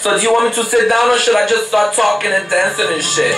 So do you want me to sit down or should I just start talking and dancing and shit?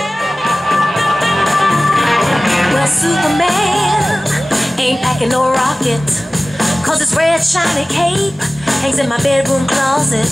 Well, Superman ain't packing no rocket. Cause his red shiny cape hangs in my bedroom closet.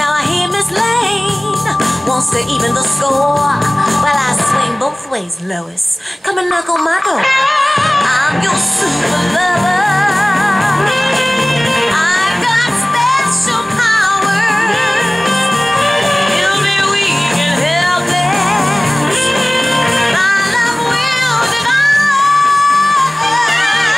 Now I hear Miss Lane wants to even the score. Well, I swing both ways, Lois. Come and knock on my door. I'm your super lover.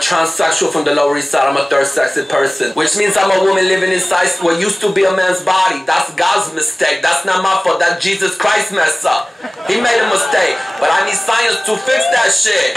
Transsexual from the Lower East Side. I'm a third sexed person, which means I'm a woman living inside what used to be a man's body. That's God's mistake. That's not my fault. That Jesus Christ messed up. He made a mistake, but I need science to fix that shit.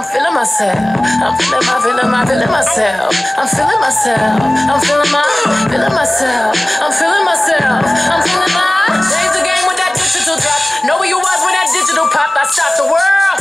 I'm feeling myself. I'm feeling my, feeling my, feeling myself. I'm feeling myself. I'm feeling my, feeling myself. I'm feeling myself. I'm feeling my. Change the game with that digital drop. Know where you was when that digital pop. I stopped the world.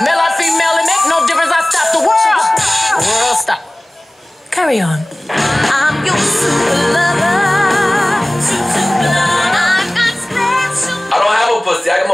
Male or female, it make no difference. I stopped the world. The world stop. Carry on. I'm your super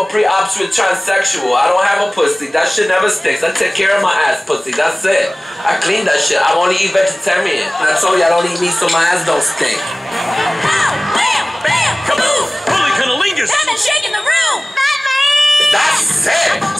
pussy. I'm a pre-ops with transsexual. I don't have a pussy. That shit never sticks. I take care of my ass pussy. That's it. I clean that shit. I only eat vegetarian. And I told you I don't eat meat so my ass don't stink. Pow! Bam! Bam! Kaboom! Holy cunnilingus! Batman shaking the room! Batman! That's it.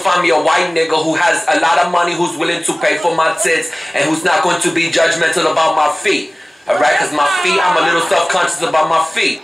Find me a white nigga who has a lot of money, who's willing to pay for my tits, and who's not going to be judgmental about my feet. Alright, cause my feet, I'm a little self-conscious about my feet.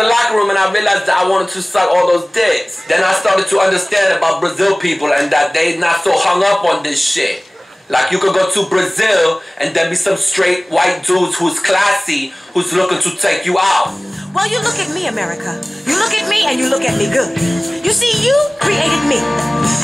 The locker room and I realized that I wanted to suck all those dicks. Then I started to understand about Brazil people and that they not so hung up on this shit. Like you could go to Brazil and then be some straight white dudes who's classy, who's looking to take you out. Well, you look at me, America. You look at me and you look at me good. You see, you created me.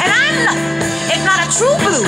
And I'm if not a true blue,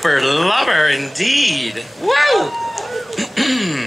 Super lover indeed. Woo!